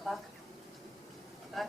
back. Back.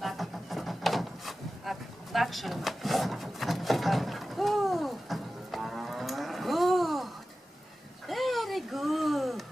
Back. Back. Back, Szelma. Back. Good. Good. Very good.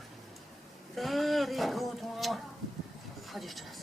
Very good. Mua. Chodź jeszcze raz.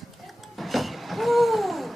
Good.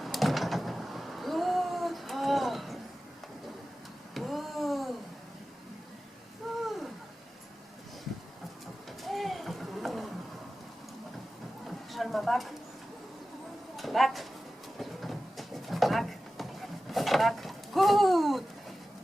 Good. O. Good. Good. Very good. Szelma, back. Back. Back. Back. Good.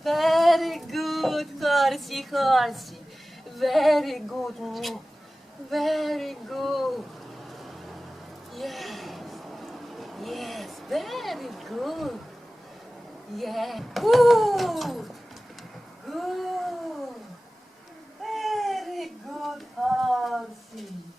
Very good, horsey, horsey. Very good. Very good. Yes. Yes, very good. Yeah. Good. Good. Very good, horsey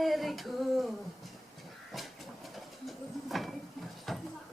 let it go.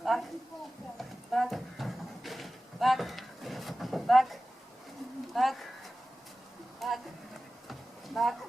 Back, back, back, back, back, back, back.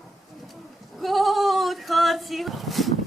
Good, Katsi.